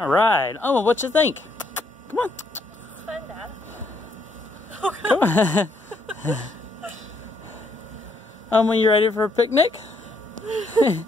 All right. Oh, what you think? Come on. It's fun, Dad. Come on. um, when you ready for a picnic? you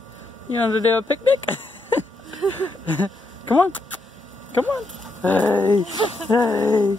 want to do a picnic? Come on. Come on. Hey. Hey.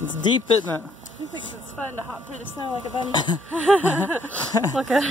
It's deep, isn't it? He thinks it's fun to hop through the snow like a bunny. Look at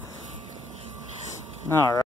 All right.